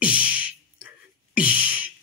ich ish,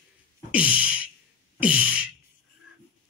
ish, ish,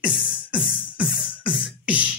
ish, ish, ish, ish.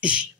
Ich